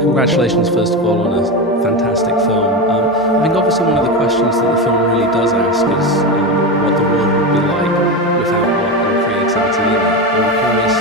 congratulations, first of all, on a fantastic film. Um, I think obviously one of the questions that the film really does ask is um, what the world would be like without art and creativity. I'm curious,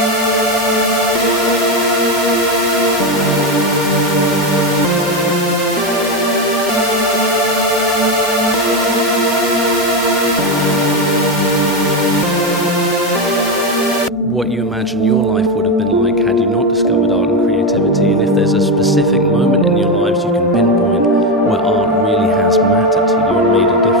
what you imagine your life would have been like had you not discovered art and creativity, and if there's a specific moment in your lives you can pinpoint where art really has mattered to you and made a difference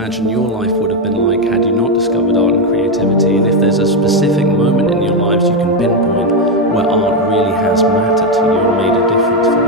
imagine your life would have been like had you not discovered art and creativity, and if there's a specific moment in your lives you can pinpoint where art really has mattered to you and made a difference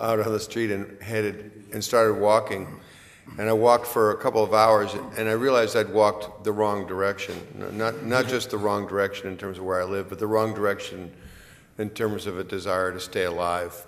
out on the street and headed and started walking. And I walked for a couple of hours, and I realized I'd walked the wrong direction. Not, not just the wrong direction in terms of where I live, but the wrong direction in terms of a desire to stay alive.